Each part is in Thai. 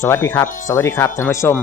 สวัสดีครับ สวัสดีครับท่านผู้ชม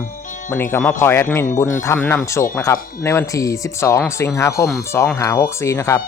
วันนี้ก็มาพอแอดมินบุญทำนำโชคนะครับ ในวันที่ 12 สิงหาคม2หา64 นะครับ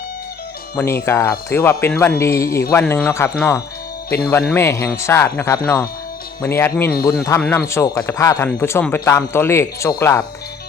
วันนี้ก็ถือว่าเป็นวันดีอีกวันหนึ่งนะครับเนาะเป็นวันแม่แห่งชาตินะครับเนาะวันนี้แอดมินบุญทำนำโชคก็จะพาท่านผู้ชมไปตามตัวเลขโชคลาภ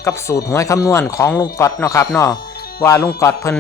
กับสูตรหวยคำนวณของลุงกอดนะครับเนาะว่าลุงกอดเพิ่น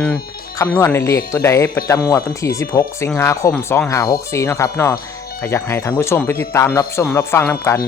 คำนวณในเลขตัวใดประจำงวดวันที่ 16 สิงหาคม2ห64 นะครับเนาะ ก็อยากให้ท่านผู้ชมไปติดตามรับชมรับฟังน้กัน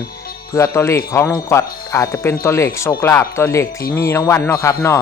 เพื่อตัวเลขของลุงกอดอาจจะเป็นตัวเลขโชคลาภตัวเลขที่มีรางวัลเนาะครับเนาะ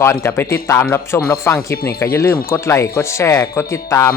ก่อนจะไปติดตามรับชมรับฟังคลิปนี่ก็อย่าลืมกดไลค์กดแชร์กดติดตาม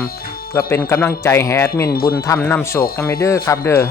เพื่อเป็นกำลังใจให้แอดมินบุญทำนำโชคกันไปเด้อครับเด้อ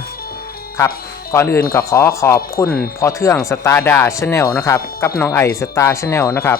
ครับก่อนอื่นก็ขอขอบคุณพอเทื่องสตาร์ดาชาแนลนะครับกับน้องไอสตาร์ชาแนลนะครับ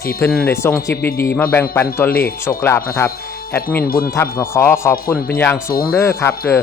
ที่เพิ่นได้ส่งคลิปดีๆ มาแบ่งปันตัวเลขโชคลาภนะครับ แอดมินบุญธรรมก็ขอขอบคุณเป็นอย่างสูงเด้อครับเด้อ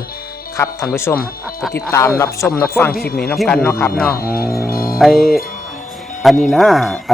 ครับท่านผู้ชมไปติดตามรับชมรับฟังคลิปนี้น้ำกันเนาะครับเนาะไออันนี้นะไอ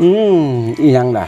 อืมอีหยังล่ะ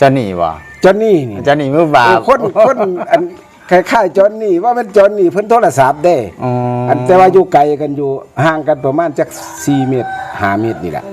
จะหนีวะจอนนี่นี่จะหนีมือบาเออปคนคนอันคล้ายๆจอนนี่ว่ามันจอนนี่เพิ่นโทรศัพท์ได้อ๋ออันแต่ว่าอยู่ไกลกันอยู่ห่างกันประมาณจัก4เมตร5เมตรนี่แหละ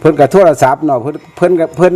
เพิ่นก็โทรศัพท์เนาะเพิ่นเพิ่นก็เพิ่น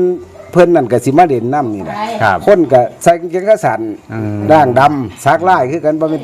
เพิ่นนั่นก็สิมาเล่นน้ำนี่แหละครับ คนก็ใส่กางเกงขาสั้นอืม ด่างดำซักลายคือกันบ่เป็น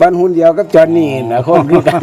บ้านหุ่นเดียวกับจอนนี่นะคนคือกัน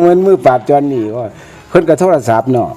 เหมือนมือปราบจอนนี่ว่าเพิ่นก็โทรศัพท์เนาะ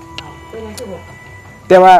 แต่ว่า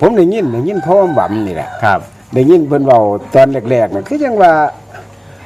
ผมได้ยินได้ยินพ่อบ่ำนี่แหละ ครับ ได้ยินเพิ่นเว้าตอนแรกๆน่ะคือจังว่า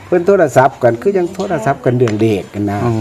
เพิ่นโทรศัพท์กันคือยังโทรศัพท์กันเรื่องเด็กกันนะอ๋อ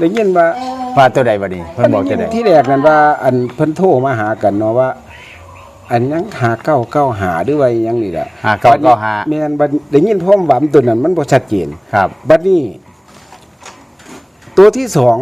ได้ยินว่า ว่าตัวใดบัดนี้เพิ่นบอกตัวใดที่แรกนั้นว่าอันเพิ่นโทรมาหากันเนาะว่า อันยังหาเก้าเก้าหาด้วยว่าอิหยังนี่แหละหาเก้าเก้าหาแม่นบัดได้ยินพ่อมหวำตัวนั้นมันบ่ชัดเจนครับ บัดนี้ ตัวที่สอง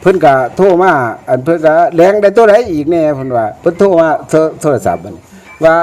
เพิ่นก็โทรมาอันเพิ่นก็แรงได้ตัวไหนอีกแน่เพิ่นว่าเพิ่นโทรมาโทรโทรศัพท์มันว่า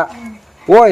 โอ้ย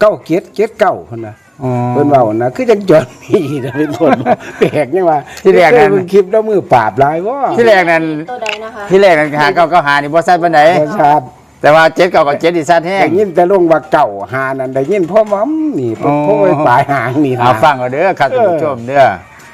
เก้าเกียรติเกียรติเก้าเพิ่นน่ะอ๋อเพิ่นเว้านะคือจังจอนนี่นะเป็นคนแปลกยังว่าที่แรกนั้นเคยเบิ่งคลิปแล้วมือปราบหลายบ่ที่แรกนั้นตัวใดนะคะที่แรกนั้นหาเก้าเก้าหานี่บ่ซัดปานใดบ่ชาติ แต่ว่าเจ็ดเก้ากับเจ็ดนี่ซัดแห้งได้ยินแต่ลงว่าเก่าหานั่นได้ยินพ่อหวำนี่อ๋อพ่อไปปลายหางนี่นะ เอาฟังเอาเด้อครับท่านผู้ชมเด้อ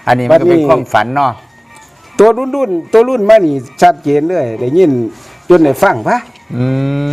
อันนี้มันก็เป็นบัดนี้ความฝันเนาะ ตัวรุ่นรุ่นๆตัวรุ่นมานี่ชัดเจนเลยได้ยินจนได้ฟังปะอื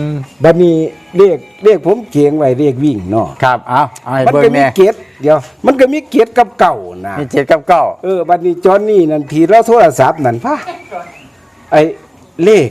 ม บัดนี้เรียกเรียกผมเกียงไว้เรียกวิ่งเนาะครับ เอาเอาให้มันเบิ่งก็มีแน่เกียรติเดี๋ยว มันก็มีเกียรติกับเก่านะมีเจ็ดกับเก้า เออบัดนี้จอนนี่นั่นทีเราโทรศัพท์นั่นปะไอ้เลข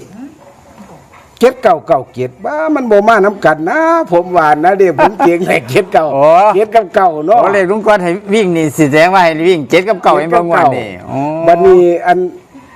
เกียรติเก่าเก่าเกียรติบ้ามันบ่มาน้กันนะ ผมว่านะเดี๋ยวผมเกียงแต่เกียรติเก่าโอ้ เกียรติกับเก่าเนาะโอ้เลขลุงกวนให้วิ่งนี่สิแสดงว่าให้วิ่งเจ็ดกับเก้าเองบ่งวดนี่อ๋อบัดนี้อัน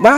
บ้า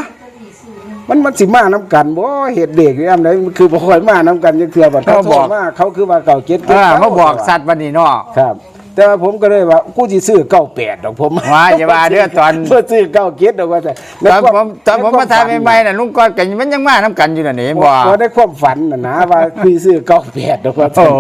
มันมันสิมาน้กันบ่เหตุเด็กนี่อันไหนมันคือบ่ค่อยมาน้กันจังเทื่อบัดเขาโทรมาเขาคือว่าเก่าเกียรติเกียรอ่าติมาบอกสัตว์บัดนี้เนาะ ครับ แต่ว่าผมก็เลยว่ากูสิซื้อเก้าแปดดอกผมว่าอย่าว่าเด้อตอน เพื่อซื้อเก้าเกียรติดอกว่าแต่ตอนผมตอนผมมาทายใหม่ๆน่ะลุงกอดกันมันยังมาน้ำกันอยู่น่ะนี่บ่บ่ได้ความฝันน่ะนะว่าคุยซื้อเก้าแปดดอกว่าโอ้โห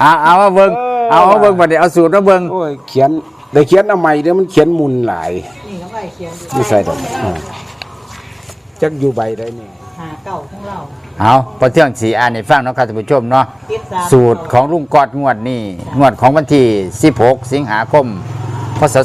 เอาเอามาเบิ่งเออเอามาเบิ่งบัดนี้เอาสูตรมาเบิ่งโอ้ยเขียนได้เขียนเอาใหม่เด้อมันเขียนมุนหลายนี่เขาไปเขียนอยู่นี่ใส่ดอกอ่าจักอยู่ใบได้นี่หาเก่าของเรา เอาพอเที่ยงสีอ่านให้ฟังเนาะครับท่านผู้ชมเนาะติดสามสูตรของลุงกอดงวดนี้งวดของวันที่ 16 สิงหาคม พศ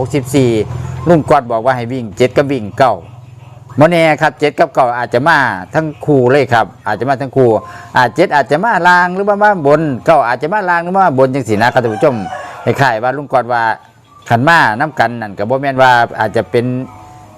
2564 ลุงกอดบอกว่าให้วิ่ง 7 กับวิ่งเก้าโมแน่ครับ7กับเก้าอาจจะมาทั้งคู่เลยครับ อาจจะมาทั้งคู่อาจเจ็ดอาจจะมาลางหรือว่ามาบนเก้าอาจจะมาลางหรือว่าบนจังสีนะครับท่านผู้ชมคล้ายๆว่าลุงกอดว่าขันมาน้ำกันนั่นกับโบแมนว่าอาจจะเป็น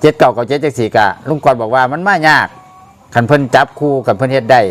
เจ็ดเก้ากับเจ็ดจังสีกะลุงกอดบอกว่ามันมายาก ขันเพิ่นจับคู่กับเพิ่นเฮ็ดได้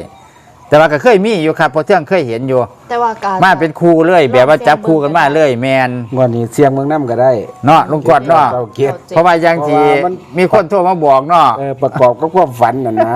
แต่ว่าก็เคยมีอยู่ครับเพราะเที่ยงเคยเห็นอยู่ แต่ว่าการ มาเป็นคู่เลยแบบว่าจับคู่กันมาเลยแมนงวดนี้เสียงเมืองน้ำก็ได้เนาะลุงกอดเนาะเก้าเกียรติ เพราะว่าอย่างที่เพราะว่ามันมีคนโทรมาบอกเนาะ เออประกอบกับความฝันน่ะนะ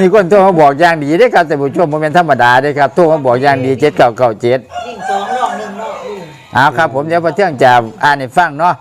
มีคนโทรมาบอกอย่างดีได้อครับแต่ผู้ชมมันเป็นธรรมดาได้อครับโทรมาบอกอย่างดีเจ็ดเก้าเก้าเจ็ดวิ่งสองรอบหนึ่งรอบวิ่งเอาครับ ผมเดี๋ยวพอเที่ยงจะอ่านให้ฟังเนาะ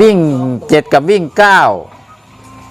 วิ่งเจ็ดกับวิ่งเก้า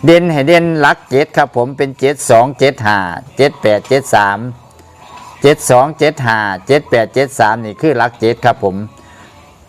เด่นให้เด่นลักเจ็ดครับผมเป็นเจ็ดสองเจ็ดห้าเจ็ดแปดเจ็ดสามเจ็ดสองเจ็ดห้าเจ็ดแปดเจ็ดสามนี่คือลักเจ็ดครับผม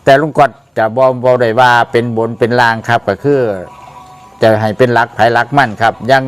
แต่ลุงกอดจะบอบอได้ว่าเป็นบนเป็นลางครับก็คือ จะให้เป็นลักไผหลักมั่นครับ ยัง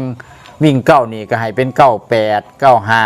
วิ่งเก้านี่ก็ให้เป็นเก้าแปดเก้าห้า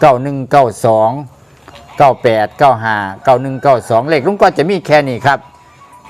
เก้าหนึ่งเก้าสองเก้าแปดเก้าห้าเก้าหนึ่งเก้าสองเลขลุงกอดจะมีแค่นี้ครับ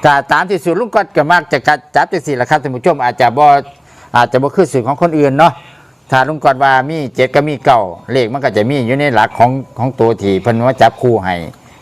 ก็ตามที่สูตรลุงก๊อตก็มักจะกัดจับจังสี่ละครับท่านผู้ชมอาจจะบอ อาจจะบ่คือสูตรของคนอื่นเนาะถ้าลุงกอตว่ามีเจ็ดก็มีเก้าเลขมันก็จะมีอยู่ในหลักของของตัวที่เพิ่นว่าจับคู่ให้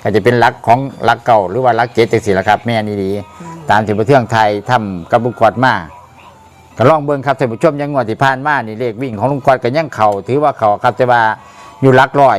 ก็จะเป็นหลักของหลักเก่าหรือว่าหลักเจ็ดจังสี่ละครับแม่นี่ดี ตามที่ประเทืองไทยทำกับลุงกอตมาก็ลองเบิ่งครับท่านผู้ชมยังงวดที่ผ่านมานี่เลขวิ่งของลุงกอตก็ยังเข่าถือว่าเข่าครับแต่ว่าอยู่หลักร้อย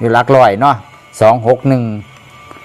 อยู่หลักร้อยเนาะสองหกหนึ่ง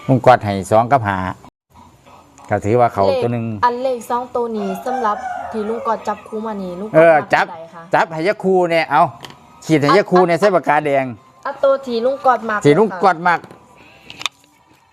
ลุงกอตให้สองกับหาก็ถือว่าเขาตัวหนึ่งอันเลขสองตัวนี้สำหรับ ที่ลุงกอดจับคู่มานี่ลุงกเออดอมักจับตัวใดคะจับไหยะคูเนี่ยเอาขีดไหยะคูเนี่ยใส่ปากกาแดงอันตัวที่ลุงกอดมักสีลุงค่ะกอดมัก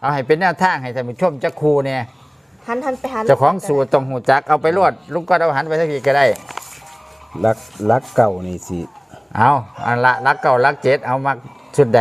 เอาให้เป็นแนวทางให้ท่านผู้ชมจะคูเนี่ยหันหันไปหันเจ้าของสูตรต้องหูจักเอาไปรวดลุงกอดเอาหันไปสักทีก็ได้รักรักเก่านี่สิเอาอันละรักเก่ารักเจ็ดเอามักชุดใด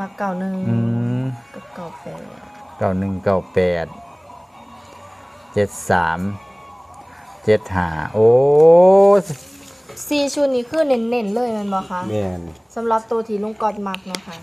มักเก่าหนึ่งอืมกับเก่าแปดเก้าหนึ่งเก้าแปดเจ็ดสาม เจ็ดห้าโอ้สี่ชุดนี้คือเน้นๆเลยแมันบ่คะแม่นสำหรับตัวที่ลุงกอดมักเนาะค่ะ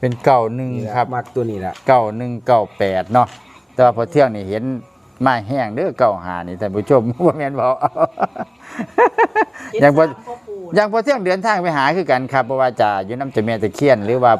เป็นเก้าหนึ่งนี่แหละครับมักตัวนี้ละเก้าหนึ่งเก้าแปดเนาะแต่ว่าพอเที่ยงนี่เห็นไม้แห้งเด้อเก้าหานี่ท่านผู้ชม ว่าแม่นบอกยังพอพ่อปู่ยังพอเที่ยงเดินทางไปหาคือกันครับเพราะว่าจะอยู่น้ำเจะเมียตะเคียน หรือว่า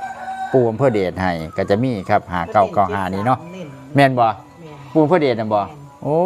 ปูอำเภอเดชให้ก็จะมีครับหาเก้าเก้าหานี่เนาะเน้นแม่นบ่แม่นปูอำเภอเดชน่ะบ่โอ้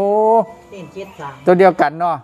เน้นเจ็ดสามตัวเดียวกันเนาะ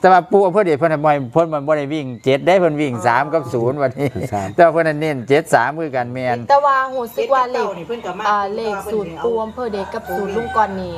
แต่ว่าปูอำเภอเดชเพิ่นน่ะบ่ให้เพิ่นมันบ่ได้วิ่งเจ็ดได้เพิ่นวิ่งสามกับศูนย์วันนี้ สาม แต่ว่าเพิ่นน่ะเน้นเจ็ดสามคือกันแม่นแต่ว่าหูสึเจ็กดว่ากับเลเก้าขนี่เพิ่นก็มาอ่าเลขสูตรปูอำเภอเดชกับสูตรลุงกอดนี่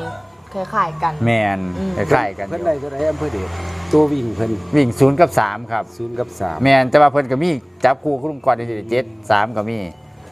คล้ายๆกัน แม่นอืมคล้ายๆกันอเพิ่นยู่ได้ตัวไหนอำเภอเดชตัววิ่งเพิ่นวิ่งศูนย์กับสามครับ ศูนย์กับสามแม่นแต่ว่าเพิ่นก็มีจับคู่กับลุงกอดได้เจ็ดสามก็มี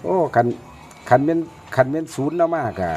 โอ้คันคันเป็นคันเป็นศูนย์แล้วมากอะ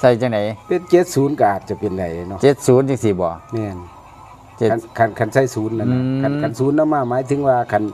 ใส่จังไหนเป็นเจ็ดศูนย์ก็อาจจะเป็นไรเนาะเจ็ดศูนย์จังสี่บ่แม่นเจ็ด คันคันคันใช้ศูนย์นั่นน่ะอืมคันคันศูนย์แล้วมาหมายถึงว่าคัน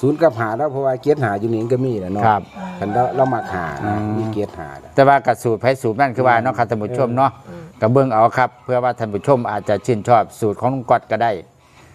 ศูนย์กับหาแล้วเพราะว่าเกียรติหาอยู่นี่ก็มีแหละเนาะครับคันเราเรามักหานะอืม มีเกียรติหาน่ะแต่ว่ากับสูตรไผสูตรนั่นคือว่าเนาะครับท่านผู้ชมเนาะอืมก็เบิ่งเอาครับ เพื่อว่าท่านผู้ชมอาจจะชื่นชอบสูตรของลุงกอดก็ได้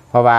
เพราะว่า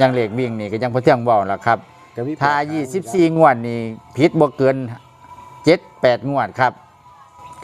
ยังเลขวิ่งนี่ก็ยังพอเที่ยงบอกล่ะครับ ก็มีถ้า 24 งวดนี่ผิดบ่เกิน 7 8 งวดครับ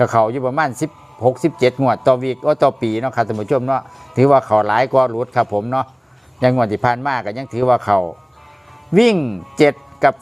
ก็เขาอยู่ประมาณ 16 17งวดต่อวีก็ต่อปีเนาะครับท่านผู้ชมเนาะถือว่าเขาหลายกว่ารุดครับผมเนาะยังงวดที่ผ่านมาก็ยังถือว่าเขาวิ่ง 7 กับ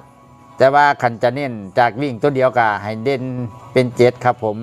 9 แต่ว่าขันจะเน้นจากวิ่งตัวเดียวกับให้เด่นเป็น 7 ครับผม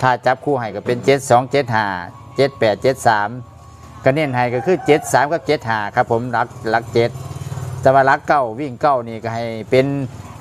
ถ้าจับคู่ให้ก็เป็น 7 2 7 5 7 8 7 3ก็เน้นให้ก็คือ 7 3 กับ 7 5 ครับผมรักรัก 7 แต่ว่ารักเก้าวิ่งเก้านี่ก็ให้เป็น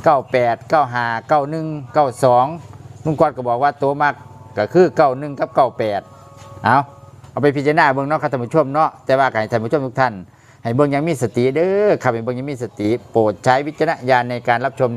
98 95 91 92 ลุงกอดก็บอกว่าตัวมากก็คือเก้าหนึ่งกับเก้าแปดเอาเอาไปพิจารณาเบิ่งเนาะครับท่านผู้ชมเนาะแต่ว่าก็ให้ท่านผู้ชมทุกท่าน ให้เบิ่งอยังมีสติเด้อครับให้เบิ่งอยังมีสติ โปรดใช้วิจารณญาณในการรับชม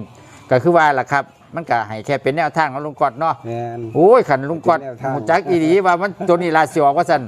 ก็คือว่าล่ะครับ มันก็ให้แค่เป็นแนวทางของลุงกอดเนาะ แม่น โอ้ยขันลุงกอดเป็นแนวทางหูจักอีดีว่ามันตัวนี้ลาสิออกว่าซั่น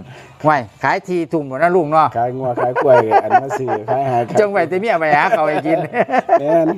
ไว้ขายทีทุ่มหมดนะลุงเนาะขายงัวขายกล้วยอันมาซื้อขายหาขายจงไว้แต่เมียไปหาเขาให้กิน แม่น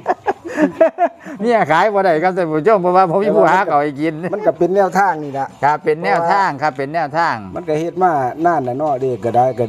เนี่ยขายบ่ได้ครับท่านผู้ชมเพราะว่าผมมีผู้หาเขาให้กินมันก็เป็นแนวทางนี่ละครับ เป็นแนวทางครับเป็นแนวทาง มันก็เฮ็ดมานานแล้วเนาะเด็กก็ได้ก็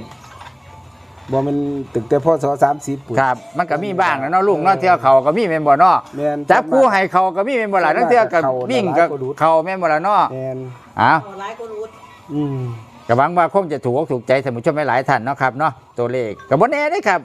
บ่แมันตึกแต่พศ30ปุ่นครับ มันก็มีบ้างนะเนาะลุงเนาะเที่ยวเขาก็มีแม่นบ่เนาะแม่นจับคู่ให้เขาก็มีแม่นบ่ล่ะทั้งเที่ยวกับเขาวิ่งกับหลายกว่าดูดเขาแม่นบ่ล่ะเนาะแม่นอ้าวเอาหลายก็รู้อืมก็หวังว่าคงจะถูกอกถูกใจท่านผู้ชมหลายๆท่านเนาะครับเนาะตัวเลขก็บ่แน่เด้ครับ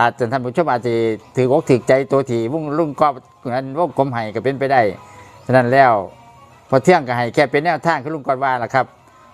อาจจะท่านผู้ชมอาจจะถืออกถือใจตัวที่วงลุ่งก็อันวงกลมให้ก็เป็นไปได้ ฉะนั้นแล้วพอเที่ยงก็ให้แค่เป็นแนวทางคือลุงกอดว่าล่ะครับ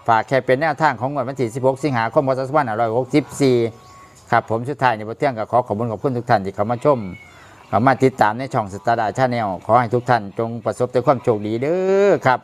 ฝากแค่เป็นแนวทางของวันที่ 16 สิงหาคมพศ2564ครับผมสุดท้ายในพอเที่ยงก็ขอขอบคุณขอบคุณทุกท่านที่เข้ามาชมเข้ามาติดตามในช่องสตาร์ดาชาแนลขอให้ทุกท่านจงประสบแต่ความโชคดีเด้อครับ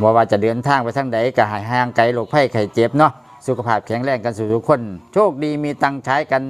บ่ว่าจะเดินทางไปทางใดก็ให้ห่างไกลโรคภัยไข้เจ็บเนาะสุขภาพแข็งแรงกันสู่ทุกคน โชคดีมีตังค์ใช้กัน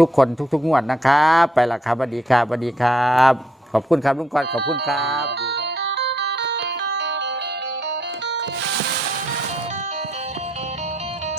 ทุก ๆ คนทุก ๆ งวดนะครับ ไปละครับสวัสดีครับสวัสดีครับ ขอบคุณครับลุงกอดขอบคุณครับ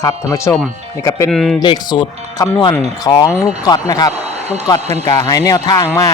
ครับท่านผู้ชมนี่ก็เป็นเลขสูตรคำนวณของลูกกอดนะครับลูกกอดเพิ่นกะหายแนวทางมา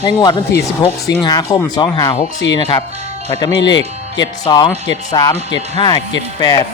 ในงวดวันที่ 16 สิงหาคม 2564 นะครับก็จะมีเลข 72 73 75 78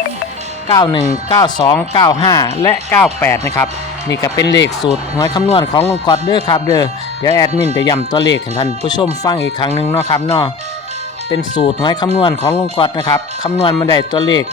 91 92 95 และ 98 นะครับ นี่ก็เป็นเลขสูตรหวยคำนวณของลุงกอดเด้อครับเด้อเดี๋ยวแอดมินจะย้ำตัวเลขให้ท่านผู้ชมฟังอีกครั้งหนึ่งเนาะครับเนาะเป็นสูตรหวยคำนวณของลุงกอดนะครับคำนวณมาได้ตัวเลข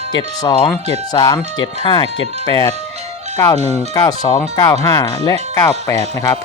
72 73 75 78 91 92 95 และ 98 นะครับ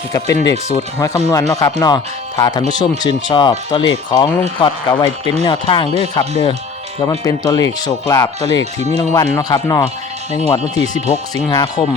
นี่ก็เป็นเด็กสูตรหวยคำนวณเนาะครับเนาะถ้าท่านผู้ชมชื่นชอบ ตัวเลขของลุงกอดก็ไว้เป็นแนวทางเด้อครับเด้อเพื่อมันเป็นตัวเลขโชคลาภตัวเลขที่มีรางวัลเนาะครับเนาะ ในงวดวันที่ 16 สิงหาคม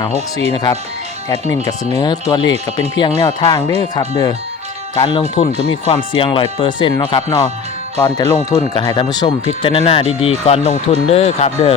2564 นะครับ แอดมินก็เสนอตัวเลขก็เป็นเพียงแนวทางเด้อครับเด้อ การลงทุนก็มีความเสี่ยงร้อยเปอร์เซ็นต์นะครับเนาะ ก่อนจะลงทุนก็ให้ท่านผู้ชมพิจารณาดีๆ ก่อนลงทุนเด้อครับเด้อ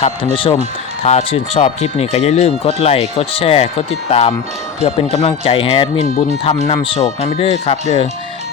ครับท่านผู้ชม ถ้าชื่นชอบคลิปนี้ก็อย่าลืมกดไลค์ กดแชร์ กดติดตาม เพื่อเป็นกำลังใจให้แอดมินบุญทำนำโชคกันไปเด้อครับเด้อ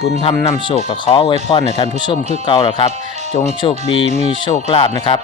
บุญทำนำโชคก็ขอไว้พรให้ท่านผู้ชมคือเก่าแหละครับ จงโชคดีมีโชคลาภนะครับ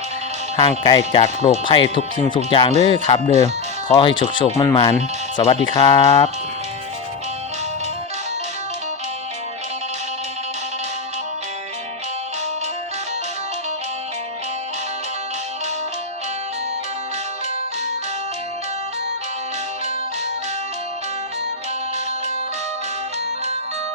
ห่างไกลจากโรคภัยทุกสิ่งทุกอย่างเด้อครับ เด้อขอให้โชคๆมันมันๆสวัสดีครับ